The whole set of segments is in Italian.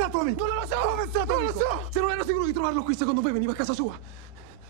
stato lì? Non lo so! Dove è stato Non Nico? lo so! Se non ero sicuro di trovarlo qui, secondo voi veniva a casa sua?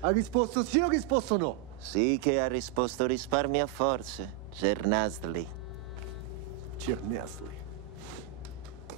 ha risposto sì o risposto no? Sì che ha risposto risparmi a forze, Cernasli. Cernasli.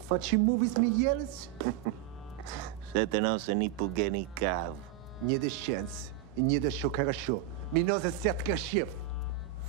Facci movies migliores? Siete no se ni pugenikau. Niente scienze, niente scioccarascio. Minose siat kashiv.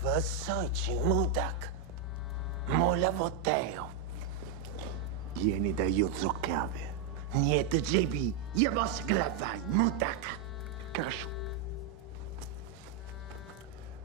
Vasoici mutak. Mola voteo. Vieni da io zoccave. Niet JB, je was glavaj, mutak. Хорошо.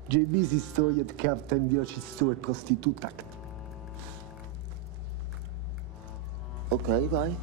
JB si stoje tkav tem vioci stoje prostitutak. Ok, vai.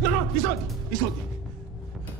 No, no, i soldi! I soldi!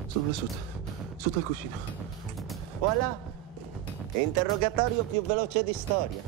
Sono là sotto. Sotto al cuscino. Voilà. Interrogatorio più veloce di storia.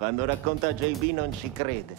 Quando racconta JB non ci crede.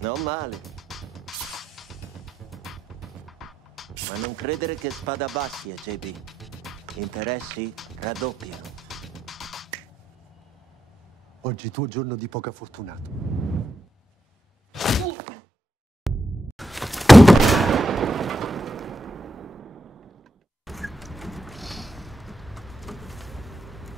Non male. Ma non credere che spada bassi è JB. Gli interessi raddoppiano. Oggi tuo giorno di poca fortunato.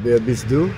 Wer bist du?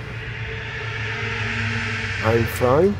Ein Freund?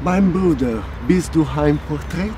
Mein Bruder, bist du ein Porträt?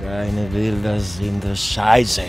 Deine Bilder sind scheiße.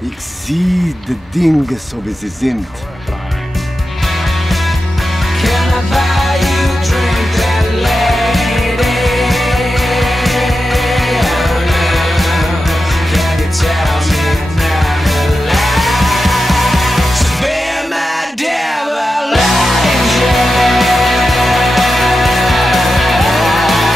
Ich sehe die Dinge so wie sie sind.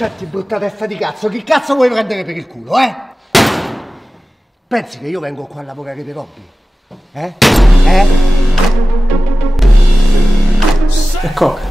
Senti, brutta testa di cazzo, chi cazzo vuoi prendere per il culo, eh? Pensi che io vengo qua a lavorare per hobby? Eh? Eh? È coca.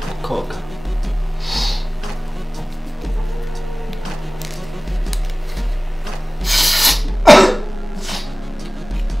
È coca.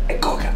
È coca.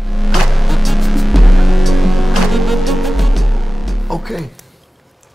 Okay.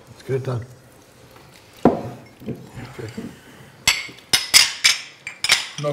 Let's get it done.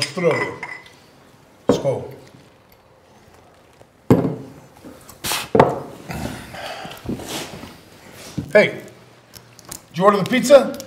Nostrovo. Skull. Hey, did you order the pizza?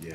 Yeah.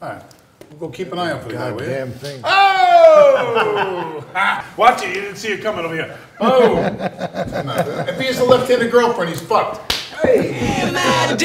All right. We'll go keep an eye out for the guy, will you? Thing. Oh! Ha! Watch it. You didn't see it coming over here. Oh! if he has a left-handed girlfriend, he's fucked. My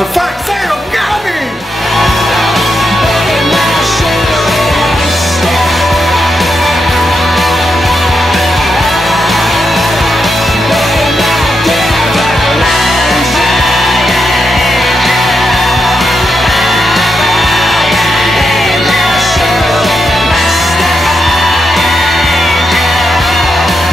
for five.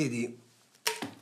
Vedi,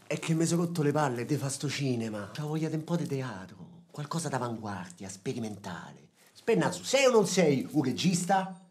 è che mi sono rotto le palle di fa sto cinema. C'ho voglia di un po' di teatro, qualcosa d'avanguardia, sperimentale. Spennazzo, sei o non sei un regista?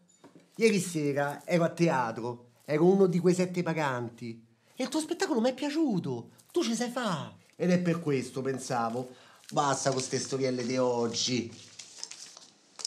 Ieri sera ero a teatro, ero uno di quei sette paganti. E il tuo spettacolo mi è piaciuto, tu ci sai fa. Ed è per questo, pensavo, basta con queste storielle di oggi.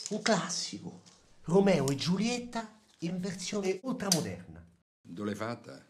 Un classico, Romeo e Giulietta in versione ultramoderna. Dove l'hai fatta?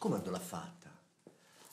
Come non l'ha fatta?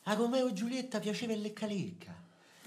A Romeo e Giulietta piaceva il lecca lecca.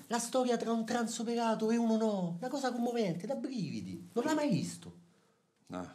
La storia tra un transoperato e uno no. Una cosa commovente, da brividi. Non l'hai mai visto? No.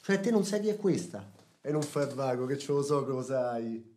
Cioè te non sai chi è questa? E non il vago, che ce lo so che lo sai.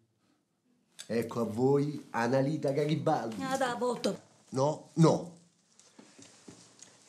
Ecco a voi Analita Garibaldi. Ah, da volta. No, no.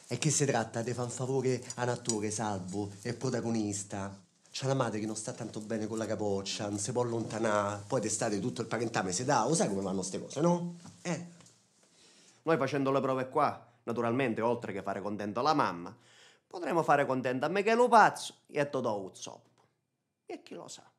È che si tratta di fare un favore a un attore salvo e protagonista. C'è la madre che non sta tanto bene con la capoccia, non si può allontanare, poi d'estate tutto il parentame si dà, lo sai come vanno queste cose, no? Eh. Noi facendo le prove qua, naturalmente, oltre che fare contento la mamma, potremo fare contento a Michele Pazzo e a Totò Uzzoppo. E chi lo sa,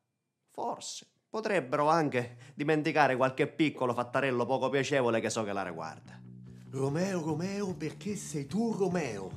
forse potrebbero anche dimenticare qualche piccolo fattarello poco piacevole che so che la riguarda. Romeo, Romeo, perché sei tu Romeo?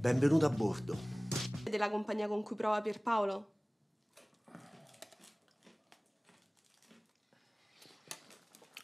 Benvenuto a bordo. Della compagnia con cui prova Pierpaolo?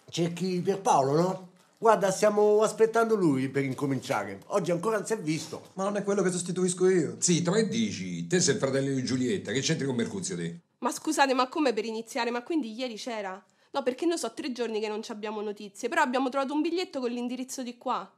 Cerchi Pierpaolo, no? Guarda, stiamo aspettando lui per incominciare. Oggi ancora non si è visto. Ma non è quello che sostituisco io. Zitto, ma che dici? Te sei il fratello di Giulietta, che c'entri con Mercuzio te? Ma scusate, ma come per iniziare? Ma quindi ieri c'era? No, perché noi so tre giorni che non ci abbiamo notizie, però abbiamo trovato un biglietto con l'indirizzo di qua.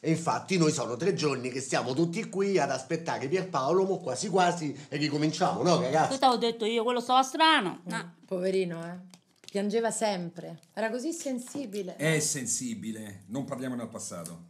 E infatti noi sono tre giorni che stiamo tutti qui ad aspettare Pierpaolo, mo quasi quasi e ricominciamo, no ragazzi? Questo avevo detto io, quello stava strano. Ah. Poverino, eh. Piangeva sempre. Era così sensibile. È sensibile, non parliamo del passato.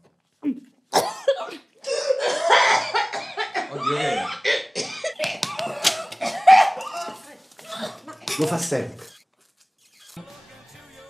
Oddio, è? Lo fa sempre.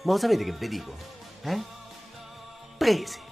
Ma lo sapete che vi dico? Eh? Prese.